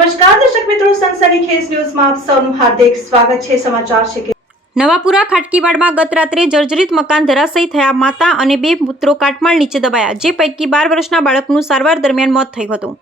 નમસ્કાર, દર્શક મિત્રો, સનસની ખેસ ન્યૂઝમાં આપ સૌનું હાર્દિક સ્વાગત છે. સમાચાર છે કે નવાપુરા ખાટકીવાડમાં ગત રાત્રે જર્જરિત મકાન ધરાશયી થયા. માતા અને બે પુત્રો કાટમાળ નીચે દબાયા, જે પૈકી બાર વર્ષના બાળકનું સારવાર દરમિયાન મોત થયું હતું.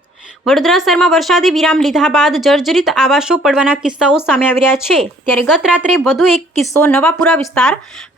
વડોદરા શહેરમાં વરસાદી વિરામ લીધા બાદ જર્જરિત આવાસો પડવાના કિસ્સાઓ સામે આવી રહ્યા છે. ત્યારે ગત રાત્રે વધુ એક કિસ્સો નવાપુરા વિસ્તાર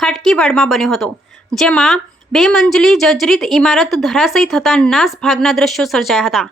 ખાટકીવાડમાં બન્યો હતો, જેમાં બે મંજલી જર્જરિત ઇમારત ધરાશયી થતાં નાશ ભાગના દ્રશ્યો સર્જાયા હતા.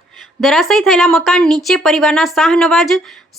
ધરાશયી થયેલા મકાન નીચે પરિવારના શાહનવાજ,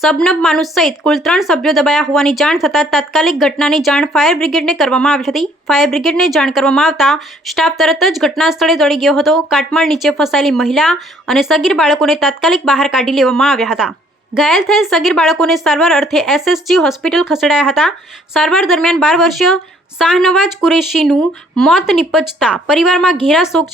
સબનબ માનુસ સહિત કુલ ત્રણ સભ્યો દબાયા હોવાની જાણ થતાં તાત્કાલિક ઘટનાની જાણ ફાયર બ્રિગેડને કરવામાં આવી હતી. ફાયર બ્રિગેડને જાણ કરવામાં આવતા સ્ટાફ તરત જ ઘટના સ્થળે દોડી ગયો હતો. કાટમાળ નીચે ફસાયેલી મહિલા અને સગીર બાળકોને તાત્કાલિક બહાર કાઢી લેવામાં આવ્યા હતા. ઘાયલ થયેલ સગીર બાળકોને સારવાર અર્થે એસએસજી હોસ્પિટલ ખસેડાયા હતા. સારવાર દરમિયાન બાર વર્ષીય શાહનવાજ કુરેશીનું મોત નિપજતા પરિવારમાં ઘેરા શોક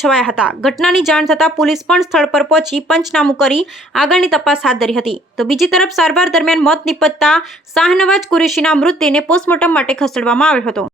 છવાયા હતા. ઘટનાની જાણ થતાં પોલીસ પણ સ્થળ પર પહોંચી પંચનામું કરી આગળની તપાસ હાથ ધરી હતી. તો બીજી તરફ સારવાર દરમિયાન મોત નિપજતા શાહનવાજ કુરેશીના મૃતદેહને પોસ્ટમોર્ટમ માટે ખસેડવામાં આવ્યો હતો.